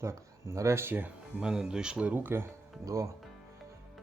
Так, нарешті в мене дійшли руки до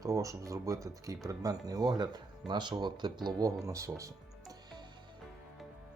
того, щоб зробити такий предметний огляд нашого теплового насосу.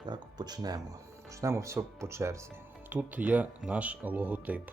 Так, почнемо. Почнемо все по черзі. Тут є наш логотип.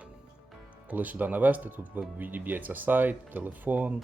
Коли сюди навести, тут відіб'ється сайт, телефон,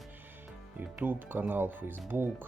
YouTube канал, Facebook,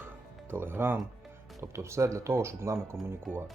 Telegram. Тобто все для того, щоб з нами комунікувати.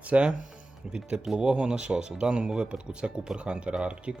Це від теплового насосу. В даному випадку це Cooper Hunter Arctic.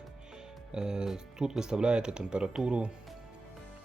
Е, Тут виставляєте температуру,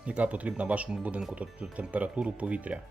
яка потрібна вашому будинку, тобто температуру повітря.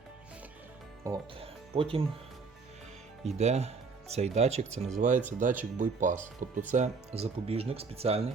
От. Потім йде цей датчик, це називається датчик бойпас. Тобто це запобіжник спеціальний.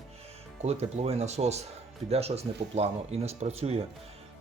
Коли тепловий насос піде щось не по плану і не спрацює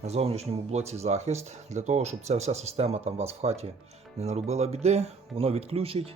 на зовнішньому блоці захист, для того, щоб ця вся система там вас в хаті не наробила біди, воно відключить.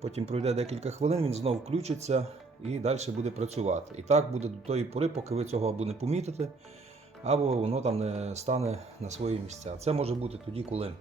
Потім пройде декілька хвилин, він знову включиться і далі буде працювати. І так буде до тої пори, поки ви цього або не помітите, або воно там не стане на свої місця. Це може бути тоді, коли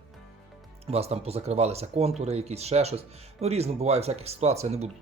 у вас там позакривалися контури, якісь ще щось. Ну, різно буває всяких ситуацій, я не буду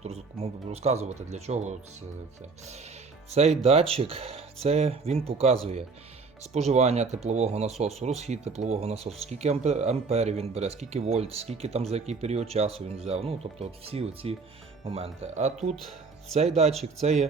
розказувати для чого це. Цей датчик це він показує споживання теплового насосу, розхід теплового насосу, скільки амперів він бере, скільки вольт, скільки там за який період часу він взяв. Ну, тобто от всі оці моменти. А тут цей датчик це є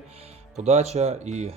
подача і е,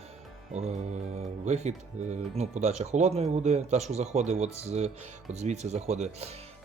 вихід, е, ну, подача холодної води, та, що заходить, от, з, от звідси заходить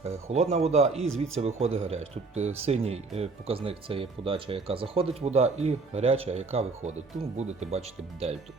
е, холодна вода, і звідси виходить гаряча. Тут е, синій е, показник це є подача, яка заходить вода, і гаряча, яка виходить. Тут будете бачити дельту.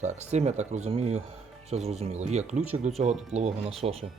Так, з цим я так розумію, все зрозуміло. Є ключик до цього теплового насосу.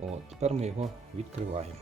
От, тепер ми його відкриваємо.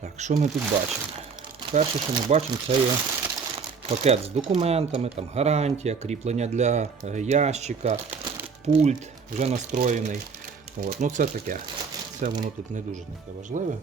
Так, що ми тут бачимо? Перше, що ми бачимо, це є пакет з документами, там гарантія, кріплення для е, ящика, пульт вже настроєний. От, ну це таке. Це воно тут не дуже таке важливе.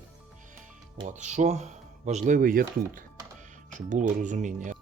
От, що важливе є тут, щоб було розуміння.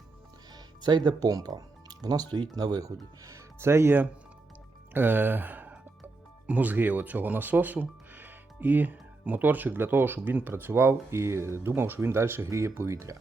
Це йде помпа. Вона стоїть на виході. Це є е, мозги оцього насосу і моторчик для того, щоб він працював і думав, що він далі гріє повітря.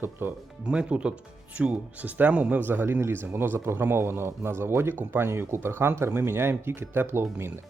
Тобто ми тут от цю систему ми взагалі не ліземо. Воно запрограмовано на заводі компанією Cooper Hunter. Ми міняємо тільки теплообмінник.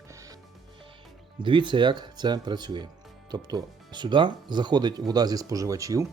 Дивіться, як це працює. Тобто сюди заходить вода зі споживачів,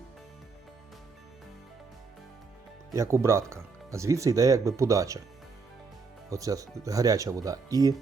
як обратка, а звідси йде якби подача. Оця гаряча вода. І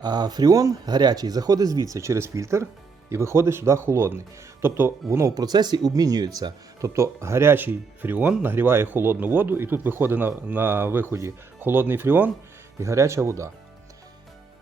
а фріон гарячий заходить звідси через фільтр і виходить сюди холодний. Тобто воно в процесі обмінюється. Тобто гарячий фріон нагріває холодну воду, і тут виходить на, на виході холодний фріон і гаряча вода.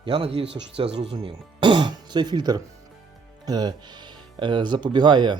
Я надіюся, що це зрозумів. Цей фільтр е, е, запобігає,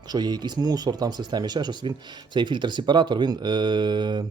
якщо є якийсь мусор там в системі, ще щось, він, цей фільтр-сепаратор, він е,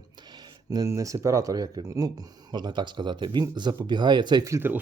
не, не сепаратор, як ну, можна так сказати, він запобігає, цей фільтр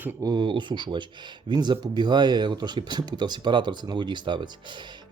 осушувач, він запобігає, я його трошки перепутав, сепаратор це на воді ставиться.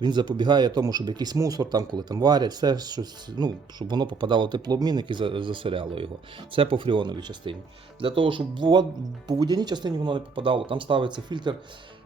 Він запобігає тому, щоб якийсь мусор, там, коли там варять, все щось, ну, щоб воно попадало в теплообмінник і засоряло його. Це по фріоновій частині. Для того, щоб по водяній частині воно не попадало, там ставиться фільтр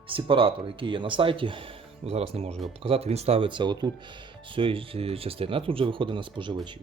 сепаратор, який є на сайті. Ну, Зараз не можу його показати. Він ставиться отут з цієї частини, а тут вже виходить на споживачів.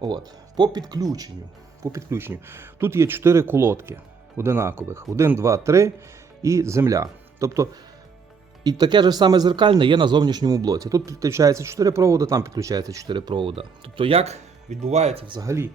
От. По підключенню. По підключенню. Тут є 4 колодки одинакових: 1, 2, 3 і земля. Тобто, і таке ж саме зеркальне є на зовнішньому блоці. Тут підключається 4 проводи, там підключається 4 провода. Тобто, як відбувається взагалі?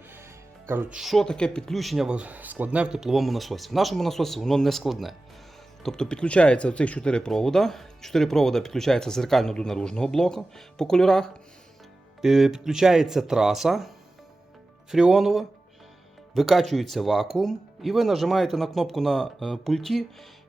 Кажуть, що таке підключення складне в тепловому насосі? В нашому насосі воно не складне. Тобто підключається оцих 4 провода. 4 провода підключаються зеркально до наружного блоку по кольорах. Е, Підключається траса фріонова, викачується вакуум, і ви нажимаєте на кнопку на е, пульті,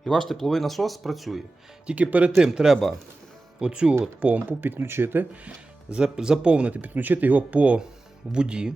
і ваш тепловий насос працює. Тільки перед тим треба оцю от помпу підключити, заповнити, підключити його по воді,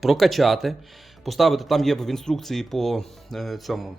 прокачати, поставити, там є в інструкції по е, цьому.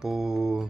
По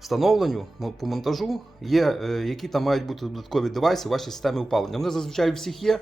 встановленню, по монтажу є, е, які там мають бути додаткові девайси у вашій системі опалення. Вони зазвичай у всіх є,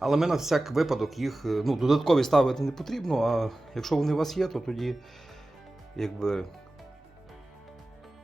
але ми на всяк випадок їх е, ну, додаткові ставити не потрібно, а якщо вони у вас є, то тоді, якби,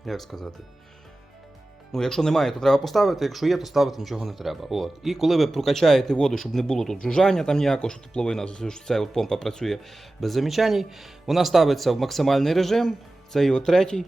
як сказати, Ну, якщо немає, то треба поставити, якщо є, то ставити нічого не треба. От. І коли ви прокачаєте воду, щоб не було тут жужжання там ніякого, що тепловина, що ця от помпа працює без замічань, вона ставиться в максимальний режим, це його третій.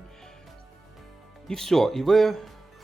І все. І ви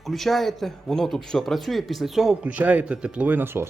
включаєте, воно тут все працює, після цього включаєте тепловий насос.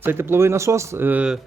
Цей тепловий насос е,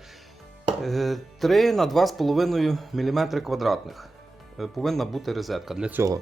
е, 3 на 2,5 мм квадратних. Е, Повинна бути розетка для цього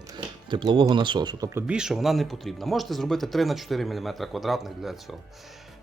теплового насосу. Тобто більше вона не потрібна. Можете зробити 3 на 4 мм квадратних для цього,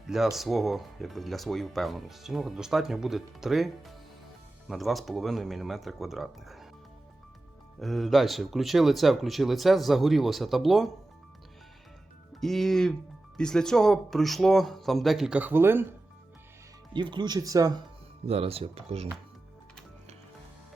для, свого, якби, для своєї впевненості. Ну, достатньо буде 3 на 2,5 мм квадратних. Далі, включили це, включили це, загорілося табло. І після цього пройшло там декілька хвилин і включиться. Зараз я покажу.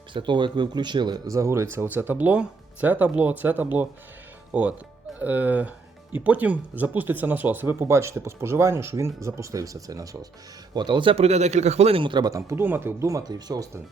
Після того, як ви включили, загориться оце табло, це табло, це табло. От. Е, і потім запуститься насос. Ви побачите по споживанню, що він запустився, цей насос. От, але це пройде декілька хвилин, йому треба там подумати, обдумати і все остальне.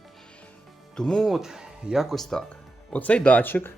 Тому от якось так. Оцей датчик,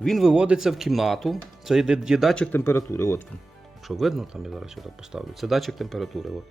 він виводиться в кімнату. Це є, датчик температури. От він. Якщо видно, там я зараз сюди поставлю. Це датчик температури. От.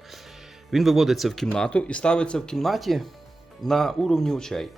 Він виводиться в кімнату і ставиться в кімнаті на уровні очей.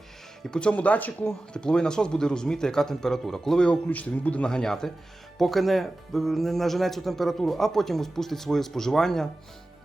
І по цьому датчику тепловий насос буде розуміти, яка температура. Коли ви його включите, він буде наганяти, поки не, не нажене цю температуру, а потім спустить своє споживання,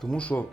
тому що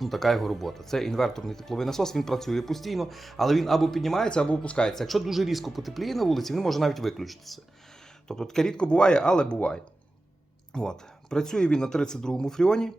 ну, така його робота. Це інверторний тепловий насос, він працює постійно, але він або піднімається, або опускається. Якщо дуже різко потепліє на вулиці, він може навіть виключитися. Тобто таке рідко буває, але буває. От. Працює він на 32-му фріоні.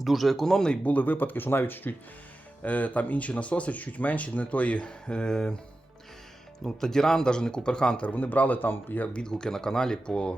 Дуже економний. Були випадки, що навіть чуть е, там інші насоси, чуть менші, не тої. Е, ну, Тадіран, навіть не Купер Хантер, вони брали там є відгуки на каналі по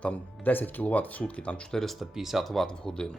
там, 10 кВт в сутки, там 450 Вт в годину.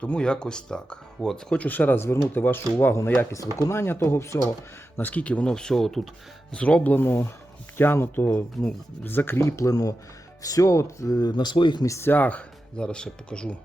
Тому якось так. От. Хочу ще раз звернути вашу увагу на якість виконання того всього, наскільки воно все тут зроблено, обтянуто, ну, закріплено. Все от, е, на своїх місцях. Зараз ще покажу.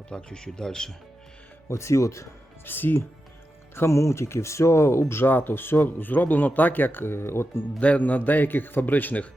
Отак чуть-чуть далі. Оці от всі хамутики, все обжато, все зроблено так, як е, от де, на деяких фабричних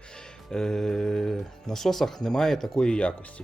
насосах немає такої якості.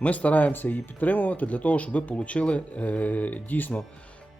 Ми стараємося її підтримувати для того, щоб ви отримали е, дійсно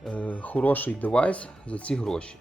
е, хороший девайс за ці гроші.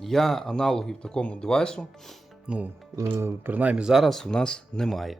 Я аналогів такому девайсу, ну, е, принаймні зараз, у нас немає.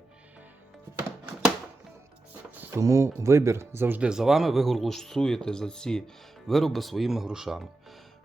Тому вибір завжди за вами, ви голосуєте за ці вироби своїми грошами.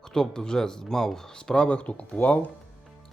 Хто б вже мав справи, хто купував,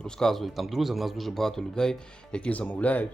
розказують там друзям, у нас дуже багато людей, які замовляють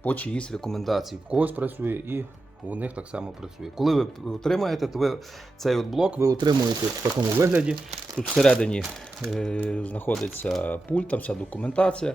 по чиїсь рекомендації. В когось працює і у них так само працює. Коли ви отримаєте, то ви цей от блок ви отримуєте в такому вигляді. Тут всередині е, знаходиться пульт, там вся документація.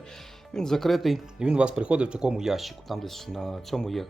Він закритий і він у вас приходить в такому ящику. Там десь на цьому є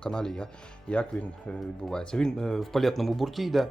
каналі, як він е, відбувається. Він е, в палетному бурті йде,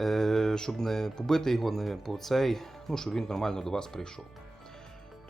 е, щоб не побити його, не по цей, ну, щоб він нормально до вас прийшов.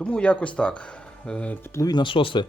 Тому якось так. Е, Теплові насоси.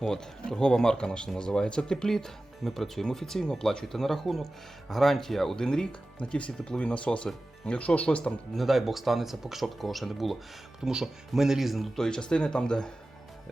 От, торгова марка наша називається Тепліт. Ми працюємо офіційно, оплачуйте на рахунок. Гарантія один рік на ті всі теплові насоси. Якщо щось там, не дай Бог, станеться, поки що такого ще не було. Тому що ми не ліземо до тої частини, там, де,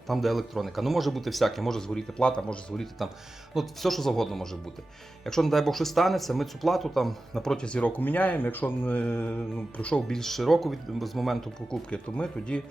там, де електроніка. Ну, може бути всяке, може згоріти плата, може згоріти там. Ну, все, що завгодно може бути. Якщо, не дай Бог, щось станеться, ми цю плату там на протязі року міняємо. Якщо ну, пройшов більше року від, з моменту покупки, то ми тоді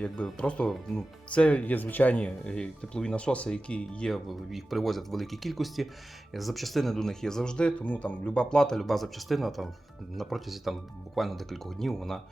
якби просто ну, це є звичайні е, теплові насоси, які є, їх привозять в великій кількості. Запчастини до них є завжди, тому там люба плата, люба запчастина там на протязі там буквально декількох днів вона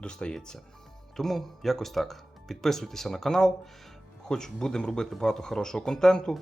достається. Тому якось так. Підписуйтеся на канал. Хоч будемо робити багато хорошого контенту.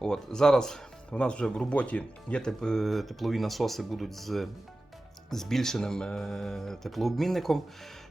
От, зараз у нас вже в роботі є е, теплові насоси, будуть з збільшеним е, теплообмінником.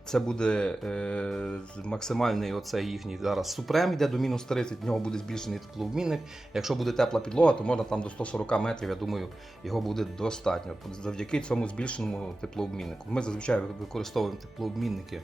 Це буде е, максимальний оцей їхній зараз супрем, йде до мінус 30, в нього буде збільшений теплообмінник. Якщо буде тепла підлога, то можна там до 140 метрів, я думаю, його буде достатньо. Завдяки цьому збільшеному теплообміннику. Ми зазвичай використовуємо теплообмінники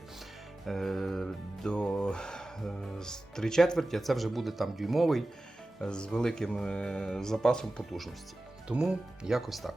е, до е, 3 четверті, а це вже буде там дюймовий е, з великим е, запасом потужності. Тому якось так.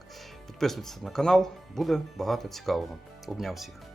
Підписуйтесь на канал, буде багато цікавого. Обняв всіх.